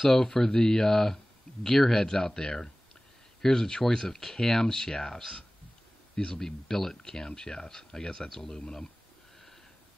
So for the uh, gearheads out there, here's a choice of camshafts. These will be billet camshafts. I guess that's aluminum.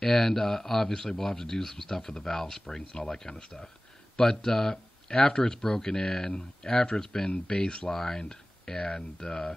And uh, obviously we'll have to do some stuff with the valve springs and all that kind of stuff. But uh, after it's broken in, after it's been baselined, and uh,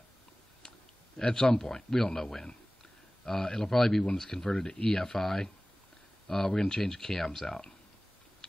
at some point, we don't know when, uh, it'll probably be when it's converted to EFI. Uh, we're going to change the cams out.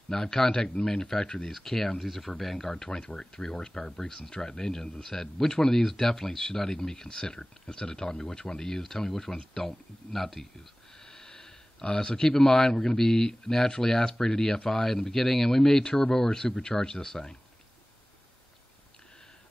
Now, I've contacted the manufacturer of these cams. These are for Vanguard 23 horsepower Briggs & Stratton engines and said, which one of these definitely should not even be considered? Instead of telling me which one to use, tell me which ones don't, not to use. Uh, so keep in mind, we're going to be naturally aspirated EFI in the beginning, and we may turbo or supercharge this thing.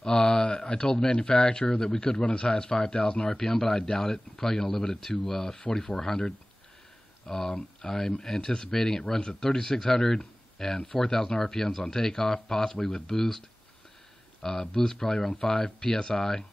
Uh, I told the manufacturer that we could run as high as 5,000 RPM, but I doubt it. Probably going to limit it to uh, 4,400. Um, I'm anticipating it runs at 3,600 and 4,000 RPMs on takeoff, possibly with boost. Uh, boost probably around 5 psi.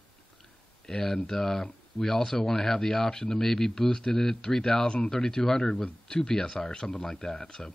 And uh, we also want to have the option to maybe boost it at 3,000, 3,200 with 2 psi or something like that. So,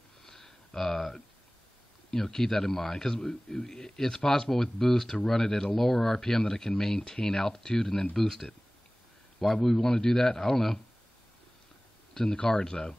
uh, you know, keep that in mind because it's possible with boost to run it at a lower RPM that it can maintain altitude and then boost it. Why would we want to do that? I don't know. It's in the cards though.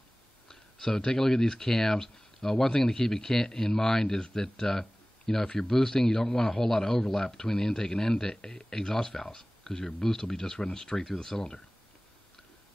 So take a look at these cams. Uh, one thing to keep in mind is that uh, you know if you're boosting, you don't want a whole lot of overlap between the intake and end exhaust valves because your boost will be just running straight through the cylinder.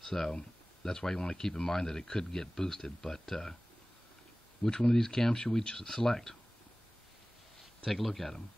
So that's why you want to keep in mind that it could get boosted. But uh, which one of these cams should we select? Take a look at them.